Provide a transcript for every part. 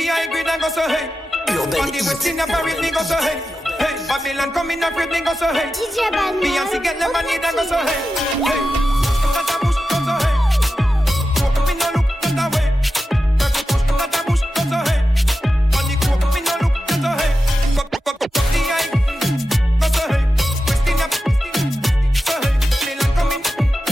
behind grid and go so hey. On the west in a parade, me go so hey. Hey, Babylon coming in a me go so hey. Beyonce get the money, that go so hey. Hey.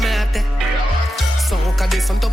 mette Sans qu'à descendre ton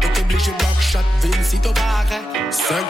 T'es obligé de shot, vine si t'as pas gré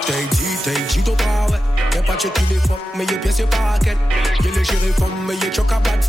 t'es dit, t'es dit t'as pas, ouais. Pas mais y'a pièce y'a pas quelle Y'a mais y'a choc à bad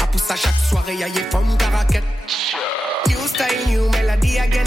À pousser chaque soirée, y'a y'a caraquette New style, new melody again.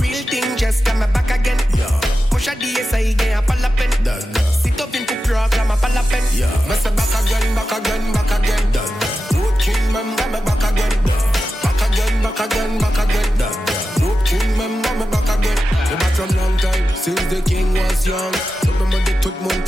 Real thing, just come back again. Yeah. Moi j'ai dit, ça y gagne pas la peine. Dun, Si t'as pour pas la peine. Yeah. Mais c'est back again, back again, back again.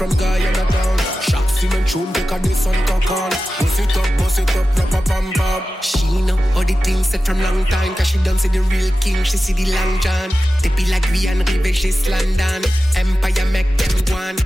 from Guyana town. Shop cement tune, take a this and cock on. Bust it up, bust it up, rap a pam pam. She know all the things said from long time. Cause she done see the real king, she see the long john. Tepi la and Rive, she's London. Empire make them one.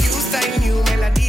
New style, new melody.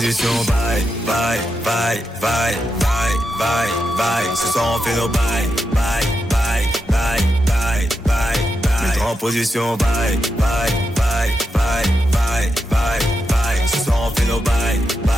position. Bye, bye, bye, bye, bye, bye, bye. Ce soir on fait nos bye, bye, bye, bye, bye, bye, bye. Mettre en position. Bye, bye, bye, bye, bye, bye, bye. Ce soir on fait nos bye.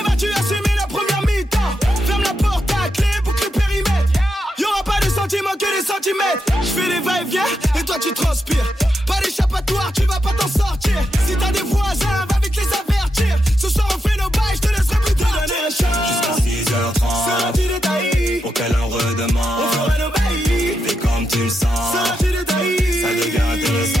Toi tu vas pas t'en sortir. Si t'as des voisins, va vite les avertir. Ce soir on fait nos bails, je te laisserai plus tard. Jusqu'à 6h30. Sera-t-il taillis Pour qu'elle en redemande. On fera nos bails. Fais comme tu le sens. Sera-t-il Ça devient intéressant.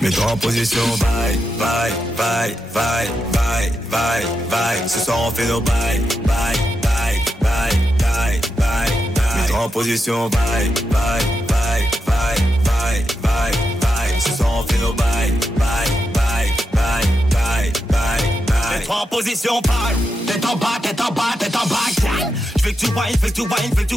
Mets-toi en position, bye, bye Bye, bye, bye, bye, bye. Ce soir on fait nos bye, bye, bye, bye, bye, bye, bye. en position, bye, bye, bye, bye, bye, bye, bye. Ce soir on fait nos bye, bye, bye, bye, bye, bye, bye. en position, bye. T'es en bas, t'es en bas, t'es en bas, Je veux que tu wine, veux que tu wine, veux que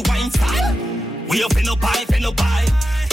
tu wine, style. Oui, on fait nos bails, fait nos bails.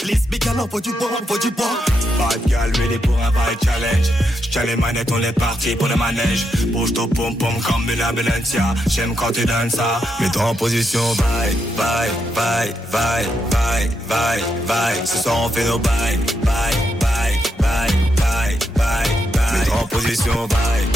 Les big on faut du bois, on faut du bois. Bad gal, ready pour un vibe challenge. J'tiens les manettes, on est parti pour le manège. Bouge ton pom-pom comme une ambulancia. J'aime quand tu donnes ça. Mets-toi en position. Bye, bye, bye, bye, bye, bye, bye. Ce soir, on fait nos bails. Bye, bye, bye, bye, bye, bye. Mets-toi en position. Bye.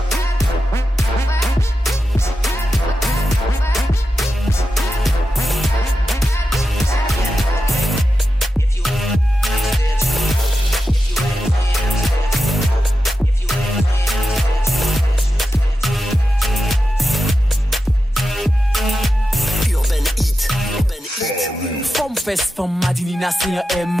son madini na c'est un M.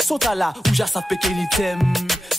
Sota là où j'a savent qu'elle item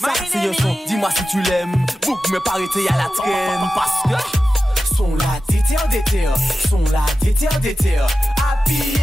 Ça c'est un son, dis-moi si tu l'aimes. Bouk me parité à la traîne Parce que Son la déterre déterre Son la déterre déterre. Appuyé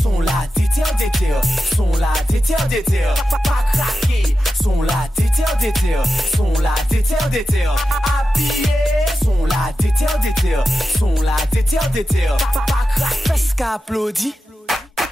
Son la déterre déterre Son la déterre déterre. Pas craqué Son la déterre déterre Son la déterre déterre. Appuyé Son la déterre déterre Son la déterre déterre. Pas craqué. Presque applaudi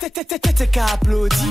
Tete ka aplodi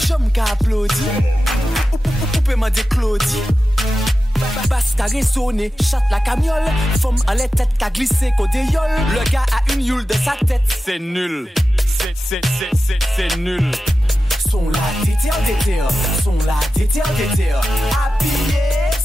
Chom ka aplodi Poupe man de klodi Bas ka resone, chat la kamyol Fom an le ka glise kode yol Le gars a une yul de sa tête, c'est nul, c'est c'est c'est se se nul. Son la déter déter, son la déter déter Apilye,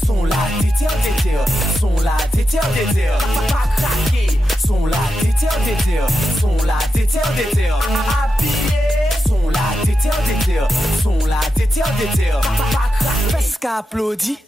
son la déter déter Son la déter déter Pa pa sont là, déter, déter, sont là, déter, déter, sont là, déter, déter, sont là, déter, déter, fesses qu'applaudit,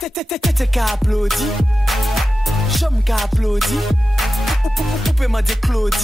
tête qu'applaudit, jambes qu'applaudit, poupée m'a dit Claudie.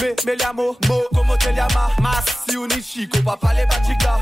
Mais, mais l'amo, mo, comme te l'ama, mas, si on est chic, on va pas les batigas.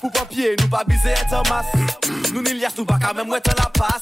Pour papier, nous pas biser être en masse. Nous n'y lias, nous pas même, ouais, t'en la passe.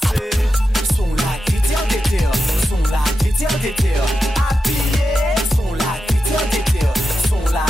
Sont là, déter, déter, sont là, déterre, déterre. Habillés, sont là, déterre, déterre. Sont là.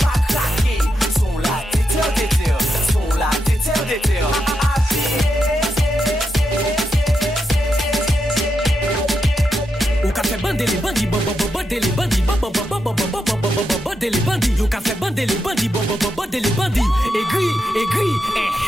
Pas craqués, là, Ou café bandé les bandits, bon, bon, bon, bandé les bandits, bon, bandé les bandits, café bandé les bandits, bandé les bandits, eh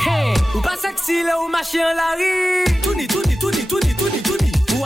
eh. Ou pas sexy là ou marcher en la rue. Tourni, tourni, tourni.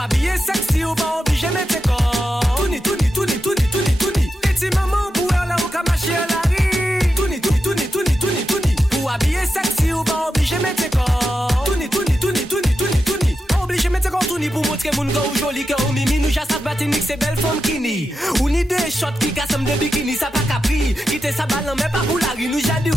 Ou habillé sexy ou pas obligé mettre corps. Touni, touni, touni, touni, touni, touni Petit maman pour elle ou qu'à marcher à la rue. Touni, touni, touni, touni, touni, touni Ou habillé sexy ou pas obligé mettre corps. Touni, touni, touni, touni, touni, touni Obligé mettre corps touni pour montrer moun gars ou joli que ou mimi. Nous chasse batinik c'est belle femme qui ni. Ou ni des shots qui cassent de bikini ça pas capri. Quitter sa balle mais pas pour la rue nous jadou.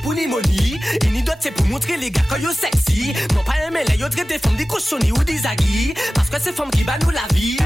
pour pneumonie. Il n'y doit c'est pour montrer les gars quand yo sexy. Non pas aimer les yo traiter femmes des cochonnées ou des agis. Parce que c'est femmes qui bat nous la vie.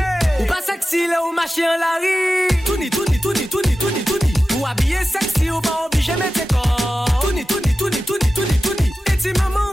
Ou pas sexy là ou machin la rue. Tout ni, tout ni, tout ni, tout ni, tout ni, tout ni. Ou habillé sexy ou pas obligé mettre corps. Tout ni, tout ni, tout ni, tout ni, tout ni, tout ni. Et maman.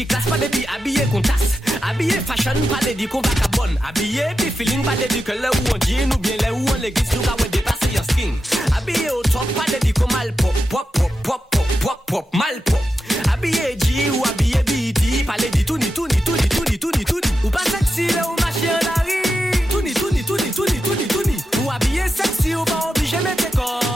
Pi klas pa de pi abye kon tas. Abye fashion pa de di kon vakabon Abye pi feeling pa de di ke le ou an jean Ou bien le ou an legis nou ka we depase yon skin. Abye ou top pa de di kon mal pop Pop pop pop pop pop pop mal pop.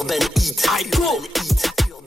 Urban Heat. Urban Heat.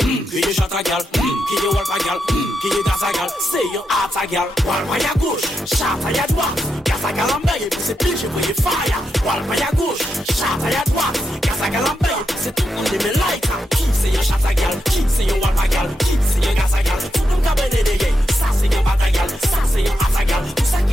Ki ye chanta gal, ki ye walpa gal, ki ye dansa gal, se yon ata gal Walpa ya gauche, chanta ya droite, gasa gal an beye, se pil je voye faya Walpa ya gauche, chanta ya droite, gasa gal an beye, se tout konde me laika Ki se yon chanta gal, ki se yon walpa gal, ki se yon gasa gal, tout nou kabene deye Sa se yon bata gal, sa se yon ata gal, tout sa ki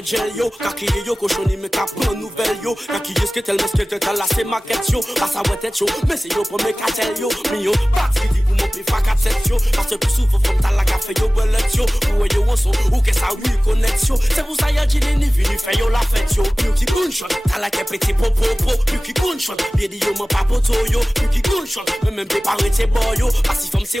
jel yo. Kakye yo koshoni me ka pran nouvel yo. Kakye sketel me sketel tal la se maket yo. Pasa wè tèt yo, men se yo pou me katel yo. Mi yo, pati di pou mou pi fa katset yo. Pase pou soufou fò fòm tal la kafe yo belet yo. Ou e yo wonson, ou ke sa wè konet yo? Se pou sa yel jini ni vini fe yo la fe yo, Lucky Gunshot. Tala ke peti popopo, Lucky Gunshot. Bedi yo man pa poto yo, Lucky Gunshot. Men men pe pare te bo yo Pasi pasifom se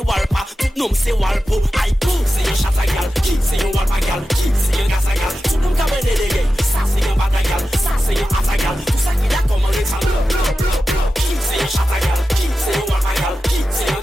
walpa Tout nom se walpo, Aiko Se yon chata gal, ki? Se yon walpa gal Ki? Se yon gasa gal, tout nom ka de de gay Sa se yon bata gal, sa se yon ata gal. Tout sa ki la koman retan Blo, blo, blo, blo Ki? Se yon chata gal, ki? Se yon walpa gal Ki? Se yon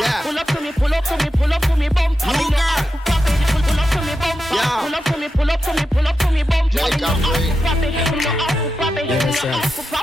yeah. Pull up to me, pull up to me, pull up to me, bum. New girl. Pull up to me, bum. Yeah. Pull up to me, pull up to me, pull up to me, bum. Jamaican, boy. Pull up to me, pull up to me, pull up to me, bum.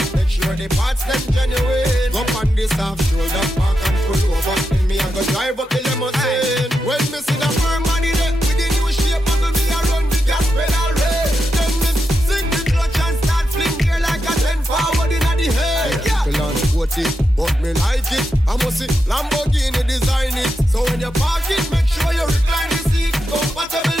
Sure the parts them genuine. Up on the soft shoulder, park and pull over. In me I go drive up the limousine. When me see the firm body there with the new shape, I go me a run the gas pedal race. Then me sing the clutch and start fling gear like a ten forward inna the head. On it, but me like it. I must see Lamborghini design it. So when you park it, make sure you recline the seat comfortable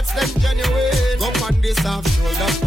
hearts them genuine. Come on, this soft shoulder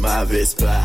ma Vespa,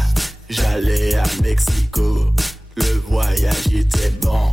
j'allais à Mexico. Le voyage était bon,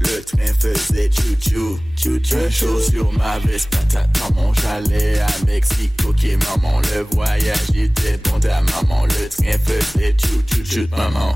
le train faisait chou-chou, chou-chou. Jour sur ma Vespa, ta maman, j'allais à Mexico. Ok maman, le voyage était bon, ta maman, le train faisait chou-chou, chou maman.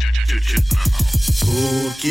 Ok,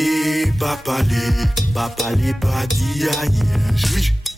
papa les, papa les pas dit aïe,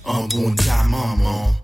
un bon ta maman.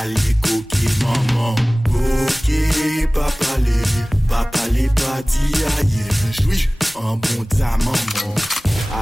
Allez, coquille maman. Ok, papa dit aïe, jouis, un bon ta maman.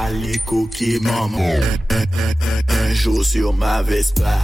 Allez, coquille maman. Un, un, un, un jour sur ma Vespa,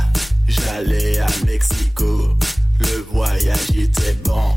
j'allais à Mexico. Le voyage était bon.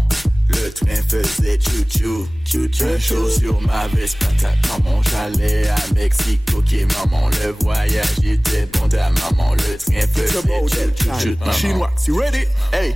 Le train faisait chou-chou, chou-chou. Un jour sur ma Vespa, ta maman, j'allais à Mexico. Ok, maman, le voyage était bon. Ta maman, le train faisait chou-chou, chou. Chinois, you ready? Hey,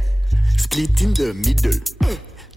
split in the middle.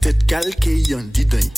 Tête calquée, y'en dit hey.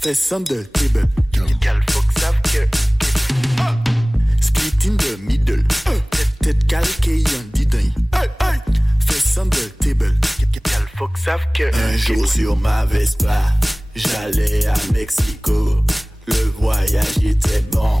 Fais son de table. Gal, que ça que. Split in the middle. Tête- calquée, y'en dit hey. Fais son de table. Gal, que ça que. Un jour sur ma Vespa, j'allais à Mexico. Le voyage était bon.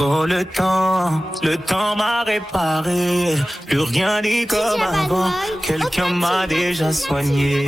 Oh le temps, le temps m'a réparé, plus rien n'est comme avant. Quelqu'un m'a déjà soigné.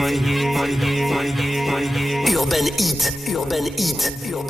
Urban Hit, Urban Hit, Urban